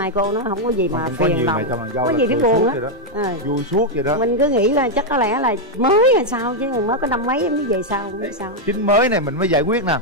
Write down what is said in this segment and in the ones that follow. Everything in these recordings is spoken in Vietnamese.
hai cô nó không có gì mà phiền lòng. có gì phải buồn á. à, vui suốt vậy đó. Mình cứ nghĩ là chắc có lẽ là mới là sao chứ mới có năm mấy em mới về sao không biết sao. chính mới này mình mới giải quyết nè.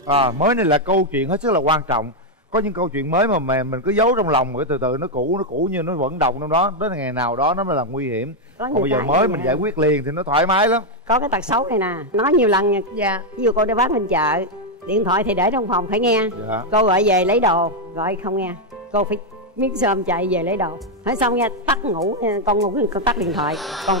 À, mới này là câu chuyện hết sức là quan trọng. Có những câu chuyện mới mà mẹ mình cứ giấu trong lòng rồi từ từ nó cũ nó cũ như nó vẫn đồng trong đó. Đến ngày nào đó nó mới là nguy hiểm. Còn bây giờ mới mình giải quyết liền thì nó thoải mái lắm. Có cái tật xấu này nè nói nhiều lần nha. Dạ. Ví dụ cô đi bán bên chợ điện thoại thì để trong phòng phải nghe. Dạ. Cô gọi về lấy đồ gọi không nghe cô phải miếng sơm chạy về lấy đồ. Hỏi xong nghe tắt ngủ con ngủ con tắt điện thoại. Con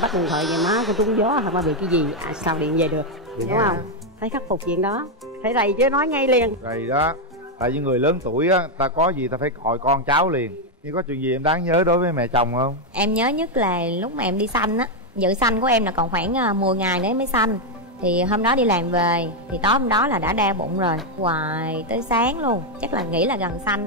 tắt điện thoại về má con trúng gió hả má bị cái gì. À, sao điện về được? Đúng không? Phải khắc phục chuyện đó. Phải rầy chứ nói ngay liền. Rồi đó. Tại vì người lớn tuổi á ta có gì ta phải gọi con cháu liền. Nhưng có chuyện gì em đáng nhớ đối với mẹ chồng không? Em nhớ nhất là lúc mà em đi sanh á. Dự sanh của em là còn khoảng à, 10 ngày nữa mới sanh thì hôm đó đi làm về thì tối hôm đó là đã đau bụng rồi. Hoài tới sáng luôn. Chắc là nghĩ là gần sanh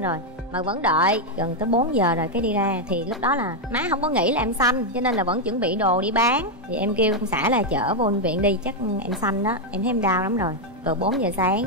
rồi mà vẫn đợi, gần tới 4 giờ rồi cái đi ra, thì lúc đó là má không có nghĩ là em sanh cho nên là vẫn chuẩn bị đồ đi bán. Thì em kêu ông xã là chở vô bệnh viện đi, chắc em sanh đó, em thấy em đau lắm rồi. Từ 4 giờ sáng,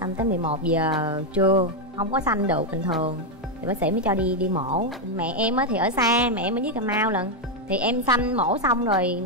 xong tới 11 giờ trưa, không có sanh được bình thường. Thì bác sĩ mới cho đi đi mổ. Mẹ em á thì ở xa, mẹ em ở dưới cà mau lần thì em sanh mổ xong rồi,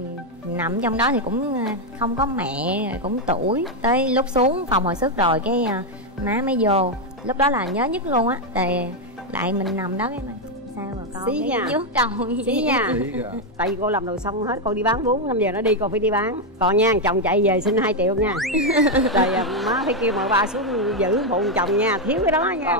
nằm trong đó thì cũng ờ, không có mẹ cũng tuổi tới lúc xuống phòng hồi sức rồi cái ờ, má mới vô lúc đó là nhớ nhất luôn á tại tại mình nằm đó cái mình sao mà con Xí cái nha. trước đầu xí nha. Tại vì cô làm đồ xong hết cô đi bán bốn năm giờ nó đi cô phải đi bán. Còn nha chồng chạy về xin 2 triệu nha. Rồi à, má phải kêu mà ba xuống giữ bụng chồng nha. Thiếu cái đó nha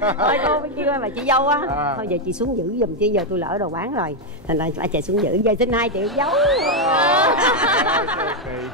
Ờ, thôi cô phải kêu mà chị dâu á. À. thôi giờ chị xuống giữ giùm chứ giờ tôi lỡ đồ bán rồi. Thành ra phải chạy xuống giữ giờ xin 2 triệu giấu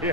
Kỳ.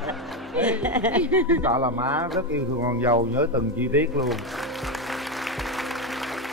chứng tỏ là má rất yêu thương con dâu nhớ từng chi tiết luôn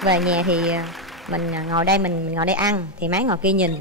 về nhà thì ờ, mình ờ, ngồi đây mình, mình ngồi đây ăn thì má ngồi kia nhìn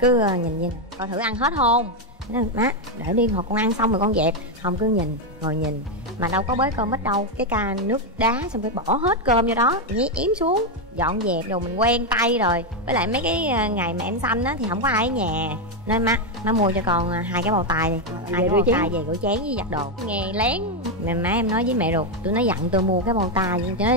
cứ ờ, nhìn nhìn coi thử ăn hết không? Nói, má để đi hoặc con ăn xong rồi con dẹp. Không cứ nhìn ngồi nhìn mà đâu có bới cơm hết đâu. Cái ca nước đá xong phải bỏ hết cơm vô đó nhé yếm xuống dọn dẹp đồ mình quen tay rồi. Với lại mấy cái ngày mà em xanh á thì không có ai ở nhà. Nên má má mua cho con ờ, hai cái bầu tài đi. Hai cái chén. tài về rửa chén với giặt đồ. Nghe lén. Mẹ má em nói với mẹ ruột tôi nói dặn tôi mua cái bầu tài cho nó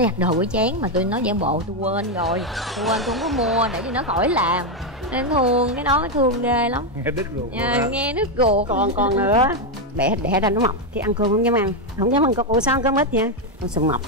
giặt đồ rửa chén. Mà tôi nói giả bộ tôi quên rồi tôi quên tôi không có mua để cho nó khỏi làm. Nên thương cái đó thương ghê lắm. Nghe đứt luôn à, nghe nước ruột. Còn còn nữa đẻ đẻ ra nó mập cái ăn cơm không dám ăn. Không dám ăn cơm. Ủa sao ăn cơm ít vậy? Con sợ mập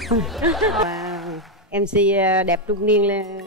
mc ờ, đẹp trung niên lên.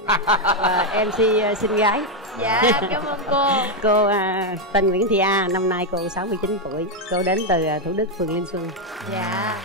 Mc ờ, xinh gái dạ cảm ơn cô. Cô à, tên Nguyễn Thị A năm nay cô 69 tuổi. Cô đến từ à, Thủ Đức phường Linh Xuân dạ.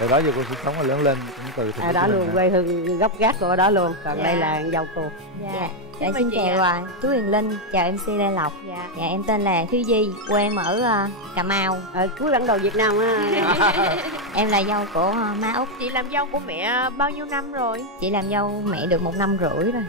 Từ đó giờ cô sinh sống và lớn lên cũng từ thành à, đó luôn quê hương gốc gác của ở đó luôn. Còn Dạ. đây là dâu cô. Dạ, dạ. Xin dạ xin chị chào à, chú Huyền Linh. Chào MC Lê Lộc. Dạ. Dạ em tên là Thúy Di quê em ở ờ, Cà Mau. Ở cuối bản đồ Việt Nam á. Em là dâu của ờ, má út. Chị làm dâu của mẹ bao nhiêu năm rồi? Chị làm dâu mẹ được một năm rưỡi rồi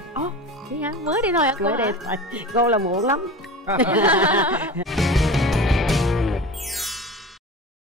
thế hả? Mới đây thôi hả cô mới đây hả? cô là muộn lắm.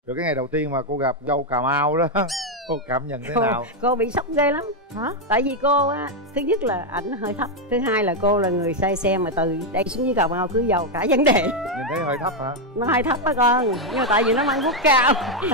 Rồi cái ngày đầu tiên mà cô gặp dâu cà mau đó cô cảm nhận thế cô, nào? cô bị sốc ghê lắm. Hả? Tại vì cô á thứ nhất là ảnh hơi thấp thứ hai là cô là người say xe mà từ đây xuống dưới Cà Mau cứ giàu cả vấn đề. Nhìn thấy hơi thấp hả? Nó hơi thấp á con nhưng mà tại vì nó mang bút cao.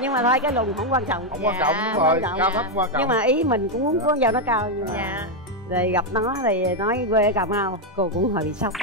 Nhưng mà thôi cái lùn không quan trọng. Không quan Dạ, trọng đúng rồi quan trọng. cao thấp không quan trọng. Nhưng mà ý mình cũng muốn có vào nó cao nhưng mà dạ rồi gặp nó thì nói quê ở cà mau cô cũng hơi bị sốc.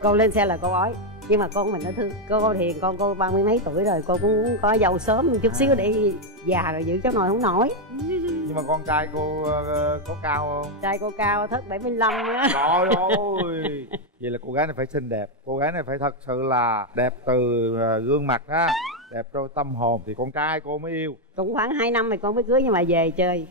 Cô lên xe là cô ói nhưng mà con mình nó thương. Cô thì con cô ba mươi mấy tuổi rồi cô cũng có giàu sớm một chút xíu để già rồi giữ cháu nồi không nổi. Nhưng mà con trai cô ờ, có cao không? Trai cô cao thất 75 á. Trời ơi! Vậy là cô gái này phải xinh đẹp. Cô gái này phải thật sự là đẹp từ ờ, gương mặt á đẹp trong tâm hồn. Thì con trai cô mới yêu. Cũng khoảng 2 năm thì con mới cưới nhưng mà về chơi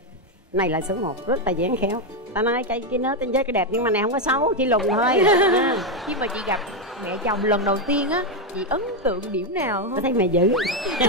này là số 1 rất là dáng khéo. Ta nói cái cái nết trên chơi cái đẹp nhưng mà này không có xấu chỉ lùn thôi. À, khi mà chị gặp mẹ chồng lần đầu tiên á chị ấn tượng điểm nào không? Thấy mẹ dữ.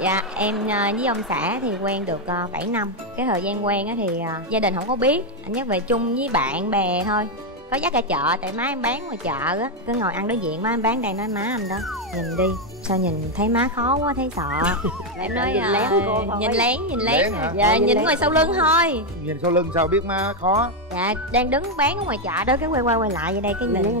Dạ em ờ, với ông xã thì quen được ờ, 7 năm. Cái thời gian quen á thì ờ, gia đình không có biết. Anh nhắc về chung với bạn bè thôi Có dắt ra chợ tại má em bán ngoài chợ á. Cứ ngồi ăn đối diện má em bán đang nói má anh đó Nhìn đi sao nhìn thấy má khó quá thấy sợ. Em nói nhìn ờ, lén cô thôi nhìn lén nhìn lén Lén hả? Dạ Ờ, nhìn nhìn lén. ngoài sau lưng thôi. Nhìn sau lưng sao biết má khó? Dạ đang đứng bán ở ngoài chợ đó Cái quay qua quay lại vậy đây cái lén nhìn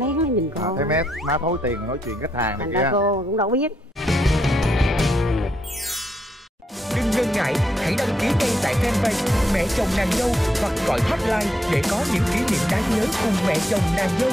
lén nó nhìn à, cô. thấy má má thối tiền nói chuyện khách hàng này thành ra kia cô cũng đâu biết ngần ngại, hãy đăng ký ngay tại fanpage Mẹ chồng nàng dâu hoặc gọi hotline để có những kỷ niệm đáng nhớ cùng mẹ chồng nàng dâu.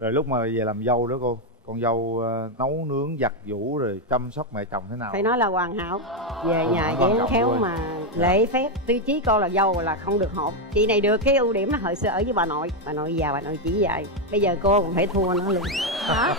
rồi lúc mà về làm dâu đó cô con dâu ờ, nấu nướng giặt giũ rồi chăm sóc mẹ chồng thế nào? Phải nói là hoàn hảo. Về Hoàn nhà trọng khéo mà lễ phép. Tiêu chí con là dâu là không được hột chị này được cái ưu điểm là hồi xưa ở với bà nội. Bà nội già bà nội chỉ dạy. Bây giờ cô còn phải thua nó luôn. Hả?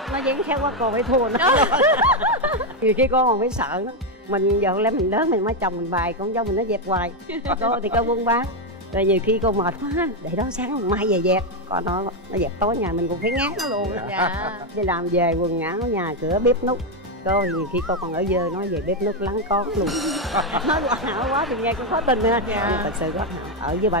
Nó dáng khéo quá cô phải thua nó luôn. nhiều khi cô còn phải sợ nó mình giờ lẽ mình lớn mình mới chồng mình bài con dâu mình nó dẹp hoài. Cô thì cô buôn bán. Rồi nhiều khi cô mệt quá để đó sáng mai về dẹp. Còn nó nó dẹp tối nhà mình cũng phải ngán nó luôn. Dạ. Đi làm về quần áo nhà cửa bếp nút cô thì nhiều khi cô còn ở dơ nói về bếp nút lắng con luôn. Nói hoàn hảo quá thì nghe cũng khó tin nữa. Dạ. nhưng thật sự rất hảo ở với bà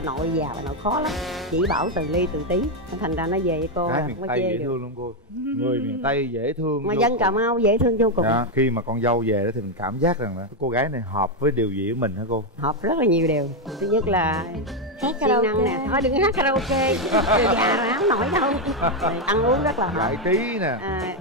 nội già bà nội khó lắm. Chỉ bảo từ ly từ tí thành ra nó về với cô gái là miền không có tây dễ được. thương lắm cô. Người miền tây dễ thương mà dân cà mau dễ thương vô cùng. Dạ, khi mà con dâu về đó thì mình cảm giác rằng là cô gái này hợp với điều gì của mình hả cô? Hợp rất là nhiều điều. Thứ nhất là hát siêng năng nè. Thôi đừng hát karaoke. Già rồi không nổi đâu. Rồi ăn uống rất là hợp. Giải trí nè. À,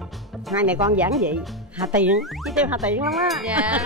hai mẹ con giản dị hà tiện chứ tiêu hà tiện lắm á. Dạ.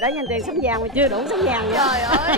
Để dành tiền sắm vàng mà chưa đủ sắm vàng nữa trời ơi.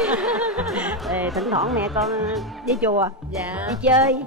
Ê, thỉnh thoảng mẹ con đi chùa dạ. đi chơi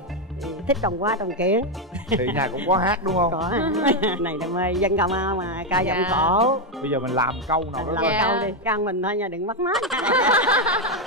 thích trồng hoa trồng kiển. Thì nhà cũng có hát đúng không? Có. Này là mê dân cà mau mà ca Dạ. giọng cổ. Bây giờ mình làm câu nào đó làm. Dạ. câu đi can mình thôi nha đừng mất mát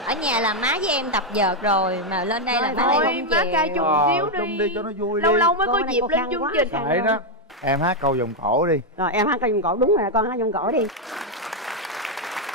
ở nhà là má với em tập vợt rồi mà lên đây là má lại thôi không má chịu. ca chung Ờ, xíu chung đi đi. cho nó vui lâu đi. lâu mới Cô có này dịp lên chương trình. Đó em hát câu vòng cổ đi. Rồi em hát ca giọng cổ. Đúng rồi con hát giọng cổ đi.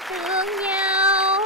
Thương nhau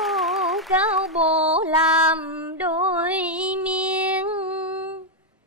cao bộ làm đôi miếng.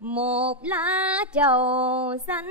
Một lá trầu xanh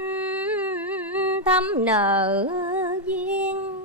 thắm nở duyên.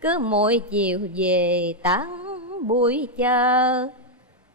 Cứ mỗi chiều về tán buổi chờ.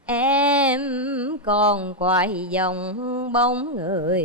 Em còn quay dòng bóng người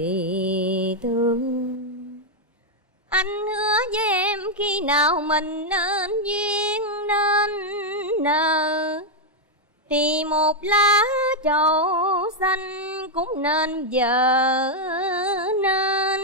thương anh hứa với em khi nào mình nên duyên nên nợ Thì một lá trầu xanh cũng nên vợ nên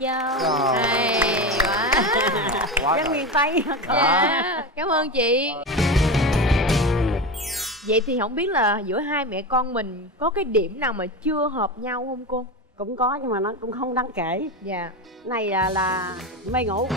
chồng. Hay quá. Quá miền tây dạ cảm ơn chị. Vậy thì không biết là giữa hai mẹ con mình có cái điểm nào mà chưa hợp nhau không cô cũng có nhưng mà nó cũng không đáng kể. Dạ. Này là, là mê ngủ.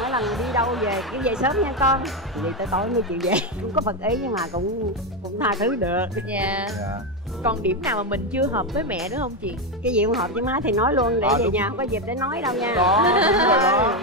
Mỗi lần đi đâu về cứ về sớm nha con. Vậy tới tối mới chịu về. Cũng có phật ý nhưng mà cũng cũng tha thứ được. Dạ. Dạ. còn điểm nào mà mình chưa hợp với mẹ nữa không chị? Cái gì không hợp với má thì nói luôn để À, về đúng. nhà không có dịp để nói đâu nha. Đó.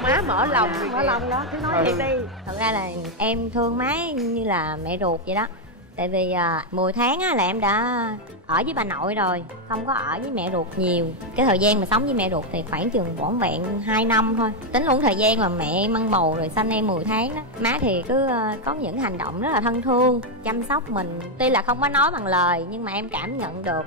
Má mở lòng rồi mở lòng đó cứ nói Ừ. thiệt đi. Thật ra là em thương má như là mẹ ruột vậy đó Tại vì à, 10 tháng á, là em đã ở với bà nội rồi Không có ở với mẹ ruột nhiều. Cái thời gian mà sống với mẹ ruột thì khoảng chừng vỏn vẹn 2 năm thôi. Tính luôn thời gian mà mẹ mang bầu rồi sanh em 10 tháng đó Má thì cứ à, có những hành động rất là thân thương Chăm sóc mình. Tuy là không có nói bằng lời nhưng mà em cảm nhận được.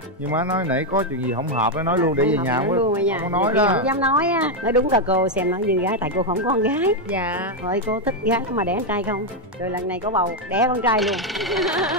Nhưng má nói nãy có chuyện gì không hợp á nói luôn để về Không nhà không luôn ở nhà không có nói đó. không dám nói á. Nói đúng là cô xem nói như gái tại cô không có con gái. Dạ. Rồi cô thích gái mà đẻ con trai không? Rồi lần này có bầu đẻ con trai luôn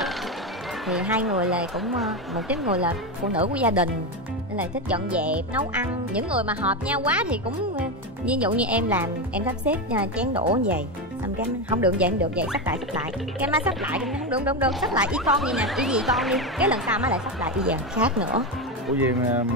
thì hai người là cũng ờ, một tiếp người là phụ nữ của gia đình nên là thích dọn dẹp nấu ăn. Những người mà hợp nhau quá thì cũng ờ, ví dụ như em làm em sắp xếp ờ, chén đũa vậy xong cái nó, không được vậy không được vậy sắp lại sắp lại. Cái má sắp lại cái nó không đúng đúng đúng sắp lại y con đi nè y gì con đi. Cái lần sau má lại sắp lại y giờ khác nữa. Của gì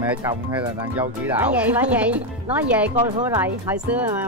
mẹ chồng hay là nàng dâu chỉ đạo? Vậy bởi vậy nói về cô thua rồi. Hồi xưa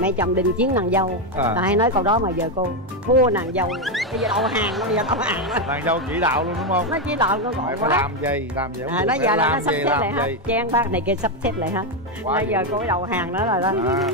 mẹ chồng đình chiến nàng dâu À. à. hay nói câu đó mà giờ cô thua nàng dâu bây giờ đầu hàng bây giờ đầu hàng nàng dâu chỉ đạo luôn đúng không? Nó chỉ đạo nó phải quá làm gì? Làm gì không à, nó giờ là nó sắp gì, xếp lại hết chen bác này kia sắp xếp lại hết bây giờ cô đầu hàng đó rồi đó. À,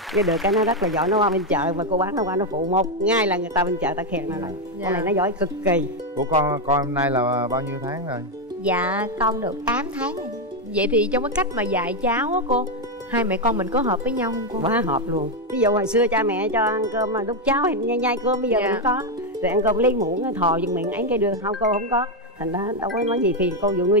cái được cái nó rất là giỏi nó qua bên chợ và cô bán nó qua nó phụ một. Ngày là người ta bên chợ ta khen nó rồi. Dạ. con này nó giỏi cực kỳ. Của con con hôm nay là bao nhiêu tháng rồi? Dạ con được 8 tháng rồi. Vậy thì trong cái cách mà dạy cháu á cô hai mẹ con mình có hợp với nhau không cô? Quá hợp luôn. Ví dụ hồi xưa cha mẹ cho ăn cơm mà lúc cháu thì nhai nhai cơm bây giờ Dạ. cũng có rồi ăn cơm lấy muỗng thò vô miệng ấy cái đưa không cô không có. Thành ra đâu có nói gì phiền cô vụ nuôi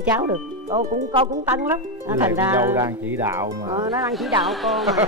cháu được. Cô cũng cô cũng tân lắm. Với thành ra dâu đang chỉ đạo mà. Ờ, nó đang chỉ đạo cô mà.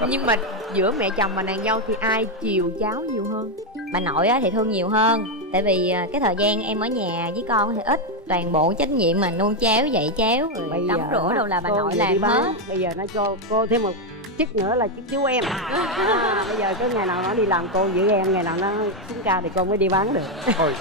Nhưng mà giữa mẹ chồng và nàng dâu thì ai chiều cháu nhiều hơn? Bà nội á thì thương nhiều hơn. Tại vì à, cái thời gian em ở nhà với con thì ít. Toàn bộ trách nhiệm mà nuôi cháu dạy cháu rồi tắm rửa đâu là bà nội làm hết. Bây giờ nó cho cô thêm một chức nữa là chức chú em. À, bây giờ có ngày nào nó đi làm cô giữ em ngày nào nó xuống ca thì cô mới đi bán được. Thôi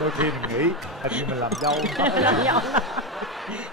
đôi khi mình nghĩ hình như mình làm dâu.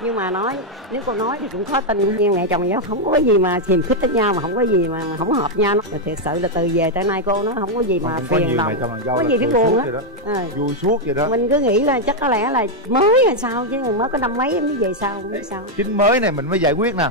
Nhưng mà nói nếu cô nói thì cũng khó tin nhưng mẹ chồng nhau không có gì mà hiềm khích với nhau mà không có gì mà không hợp nhau mà thiệt sự là từ về tới nay cô nó không có gì mà phiền lòng dâu có gì phải buồn á à, vui suốt vậy đó. Mình cứ nghĩ là chắc có lẽ là mới là sao chứ mới có năm mấy mới về sao không biết sao. Chính mới này mình mới giải quyết nè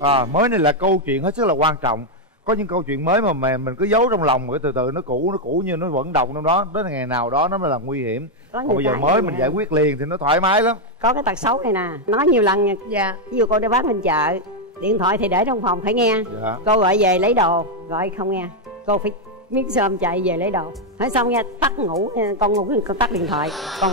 à, mới này là câu chuyện hết sức là quan trọng. Có những câu chuyện mới mà mẹ mình cứ giấu trong lòng rồi từ từ nó cũ nó cũ như nó vẫn đồng trong đó. Đến ngày nào đó nó mới là nguy hiểm. Có còn bây giờ mới mình nè, giải quyết liền thì nó thoải mái lắm. Có cái tật xấu này nè nói nhiều lần nha. Dạ. Ví dụ cô đi bán bên chợ điện thoại thì để trong phòng phải nghe. Dạ. Cô gọi về lấy đồ gọi không nghe. Cô phải miếng sơm chạy về lấy đồ. Hỏi xong nghe tắt ngủ con ngủ con tắt điện thoại. Con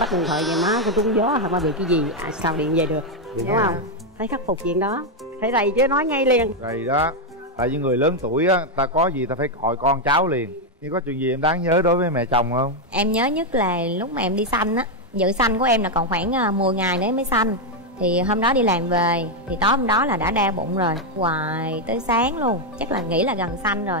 tắt điện thoại về má con trúng gió hả? Má bị cái gì? À, sao điện về được? Dạ. đúng không phải khắc phục chuyện đó. Phải rầy chứ nói ngay liền. Rồi đó. Tại vì người lớn tuổi á ta có gì ta phải gọi con cháu liền. Nhưng có chuyện gì em đáng nhớ đối với mẹ chồng không? Em nhớ nhất là lúc mà em đi sanh á. Dự sanh của em là còn khoảng à, 10 ngày nữa mới sanh thì hôm đó đi làm về thì tối hôm đó là đã đau bụng rồi. Hoài tới sáng luôn. Chắc là nghĩ là gần sanh rồi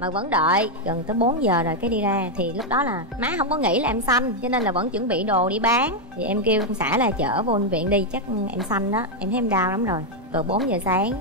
mà vẫn đợi, gần tới 4 giờ rồi cái đi ra, thì lúc đó là má không có nghĩ là em sanh, cho nên là vẫn chuẩn bị đồ đi bán. Thì em kêu ông xã là chở vô bệnh viện đi, chắc em sanh đó, em thấy em đau lắm rồi. Từ 4 giờ sáng,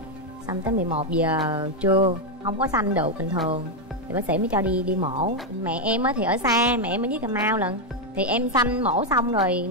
xong tới 11 giờ trưa, không có sanh được bình thường. Thì bác sĩ mới cho đi đi mổ. Mẹ em á thì ở xa, mẹ em ở dưới cà mau lần thì em sanh mổ xong rồi,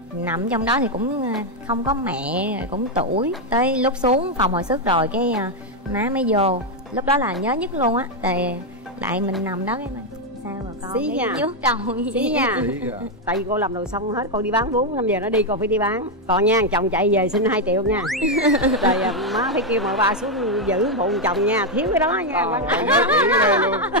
nằm trong đó thì cũng ờ, không có mẹ cũng tuổi tới lúc xuống phòng hồi sức rồi cái ờ, má mới vô lúc đó là nhớ nhất luôn á tại tại mình nằm đó cái mà. Sao mà con Xí cái nha. trước đầu xí nha. Ý kìa. tại vì cô làm đồ xong hết cô đi bán bốn năm giờ nó đi cô phải đi bán. Còn nha chồng chạy về xin 2 triệu nha. Rồi à, má phải kêu mợ ba xuống giữ bụng chồng nha thiếu cái đó nha. Ờ,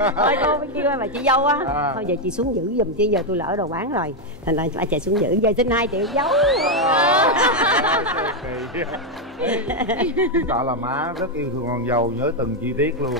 thôi cô phải kêu bà chị dâu á. À. thôi giờ chị xuống giữ giùm chứ giờ tôi lỡ đồ bán rồi. Thành ra bà chạy xuống giữ. Giờ xin 2 triệu giấu chứng tỏ là má rất yêu thương con dâu nhớ từng chi tiết luôn.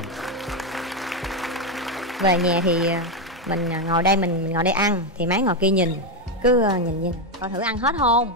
Về nhà thì ờ, mình ngồi đây mình, mình ngồi đây ăn. Thì má ngồi kia nhìn cứ ờ, nhìn nhìn. Coi thử ăn hết không?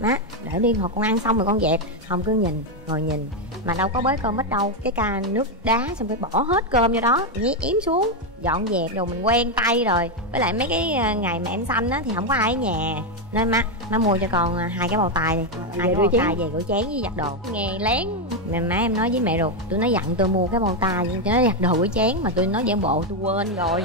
Má để đi hồi con ăn xong rồi con dẹp. Không cứ nhìn ngồi nhìn mà đâu có bới cơm ít đâu. Cái ca nước đá xong phải bỏ hết cơm vô đó nhé ém xuống dọn dẹp đồ mình quen tay rồi. Với lại mấy cái ờ, ngày mà em sanh á thì không có ai ở nhà. Nên má má mua cho con ờ, hai cái bầu tài đi. Hai cái bầu tài về rửa chén với giặt đồ. Nghe lén. Mẹ má em nói với mẹ ruột tôi nói dặn tôi mua cái bầu tài cho nó giặt đồ rửa chén. Mà tôi nói giả bộ tôi quên rồi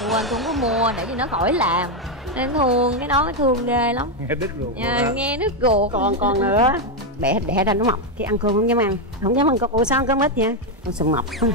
tôi quên tôi không có mua để cho nó khỏi làm. Nên thương cái đó thương ghê lắm. Nghe đứt luôn à, nghe nước ruột. Còn còn nữa bẻ đẻ ra nó mập cái ăn cơm không dám ăn. Không dám ăn con ủa sao ăn cơm ít vậy? Con sợ mập thôi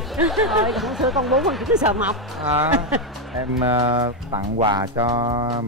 không thưa con bú con cứ sợ mập à, em ờ, tặng quà cho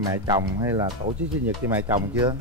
mẹ chồng hay là tổ chức sinh nhật cho mẹ chồng chưa?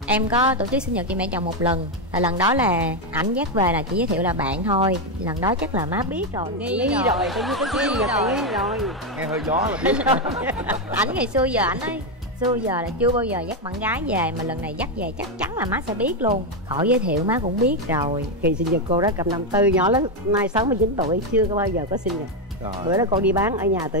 Em có tổ chức sinh nhật cho mẹ chồng một lần. Là lần đó là ảnh dắt về là chỉ giới thiệu là bạn thôi. Lần đó chắc là má biết rồi. Nghi rồi. Tự nhiên cái gì giờ rồi. nghi rồi. Nghe hơi gió là biết. Ảnh ngày xưa giờ ảnh nói xưa giờ là chưa bao giờ dắt bạn gái về mà lần này dắt về chắc chắn là má sẽ biết luôn. Khỏi giới thiệu má cũng biết rồi. Kỳ sinh nhật cô đó cầm năm tư nhỏ lớn nay 69 tuổi chưa có bao giờ có sinh nhật. Trời. bữa đó con đi bán ở nhà tự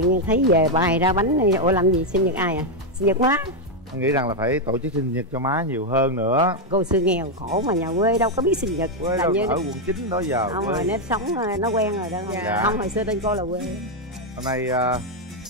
nhiên thấy về bày ra bánh này ủa làm gì? Sinh nhật ai à? Sinh nhật má. Anh nghĩ rằng là phải tổ chức sinh nhật cho má nhiều hơn nữa. Cô xưa nghèo khổ mà nhà quê đâu có biết sinh nhật. Quê làm đâu như ở quận 9 đó giờ không quê. rồi nếp sống rồi, nó quen rồi đó. Dạ. không hồi xưa tên cô là quê. Hôm nay ờ,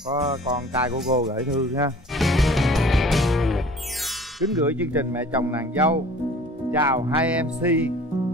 có con trai của cô gửi thư ha kính gửi chương trình mẹ chồng nàng dâu. Chào hai mc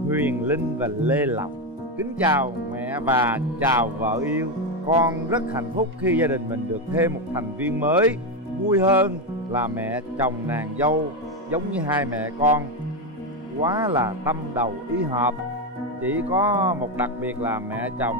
huyền linh và lê lộc. Kính chào mẹ và chào vợ yêu. Con rất hạnh phúc khi gia đình mình được thêm một thành viên mới. Vui hơn là mẹ chồng nàng dâu, giống như hai mẹ con. Quá là tâm đầu ý hợp. Chỉ có một đặc biệt là mẹ chồng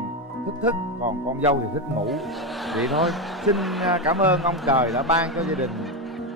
thích thức, còn con dâu thì thích ngủ. Vậy thôi, xin à, cảm ơn ông trời đã ban cho gia đình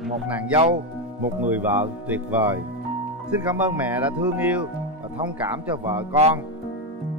một nàng dâu, một người vợ tuyệt vời. Xin cảm ơn mẹ đã thương yêu và thông cảm cho vợ con.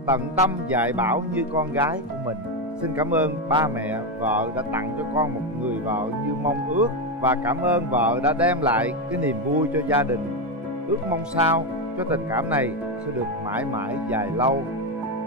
Tận tâm dạy bảo như con gái của mình. Xin cảm ơn ba mẹ vợ đã tặng cho con một người vợ như mong ước và cảm ơn vợ đã đem lại cái niềm vui cho gia đình. Ước mong sao cho tình cảm này sẽ được mãi mãi dài lâu.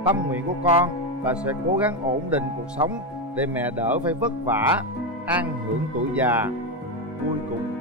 Tâm nguyện của con là sẽ cố gắng ổn định cuộc sống để mẹ đỡ phải vất vả, an hưởng tuổi già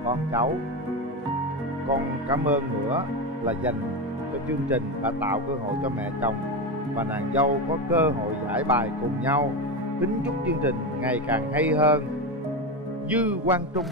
con cháu. Con cảm ơn nữa là dành cho chương trình đã tạo cơ hội cho mẹ chồng và nàng dâu có cơ hội giải bài cùng nhau. Kính chúc chương trình ngày càng hay hơn. Dư quang trung.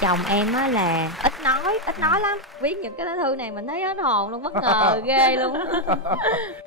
Chồng em á là ít nói ít nói lắm. Viết những cái lá thư này mình thấy hết hồn luôn bất ngờ ghê luôn.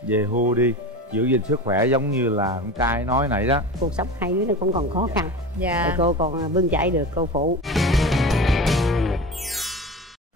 Về hưu đi giữ gìn sức khỏe giống như là con trai nói nãy đó. Cuộc sống hai đứa nó cũng còn khó khăn. Dạ. Thì cô còn bươn chải được cô phụ.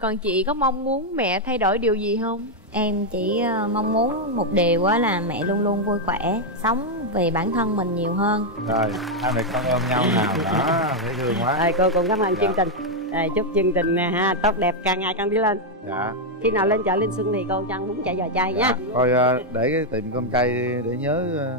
Còn chị có mong muốn mẹ thay đổi điều gì không? Em chỉ ờ, mong muốn một điều á là mẹ luôn luôn vui khỏe sống vì bản thân mình nhiều hơn. Rồi hai mẹ con ôm nhau nào đó dễ thương quá. Rồi cô cũng cảm ơn Dạ. chương trình rồi chúc chương trình nè ha tốt đẹp càng ngày càng đi lên. Dạ. Khi nào lên chợ Linh Xuân thì cô cho ăn bún chả giò chay nha. Thôi ờ, để cái tiệm cơm chay để nhớ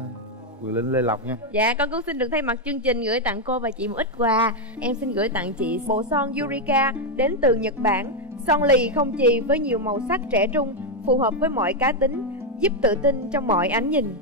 Quyền Linh Lê Lộc nha. Dạ con cũng xin được thay mặt chương trình gửi tặng cô và chị một ít quà. Em xin gửi tặng chị bộ son Eureka đến từ Nhật Bản. Son lì không chì với nhiều màu sắc trẻ trung Phù hợp với mọi cá tính Giúp tự tin trong mọi ánh nhìn.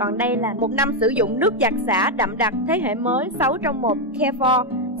Còn đây là một năm sử dụng nước giặt xả đậm đặc thế hệ mới 6 trong 1 Care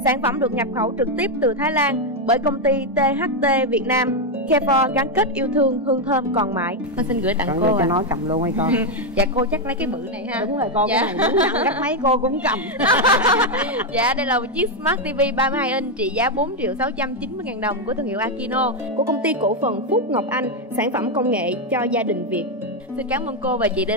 Sản phẩm được nhập khẩu trực tiếp từ Thái Lan bởi công ty THT Việt Nam. Care gắn kết yêu thương hương thơm còn mãi. Con xin gửi tặng Còn cô cho ạ. nó cầm luôn hay con? Dạ cô chắc lấy cái bự này ha. Đúng rồi con Dạ. cái này gấp mấy cô cũng cầm Dạ, đây là một chiếc Smart TV 32 inch trị giá 4 triệu 690 ngàn đồng của thương hiệu Akino của công ty cổ phần Phúc Ngọc Anh, sản phẩm công nghệ cho gia đình Việt. Xin cảm ơn cô và chị đã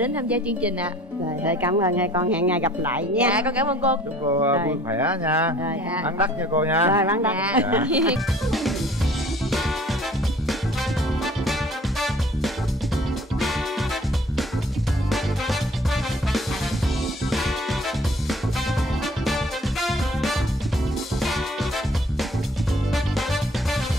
đến tham gia chương trình ạ. rồi thôi cảm ơn hai con hẹn ngày gặp lại nha Dạ, con cảm ơn cô. chúc cô ờ, Rồi. vui khỏe nha rồi Dạ. bán đắt nha cô nha rồi bán Dạ. Dạ.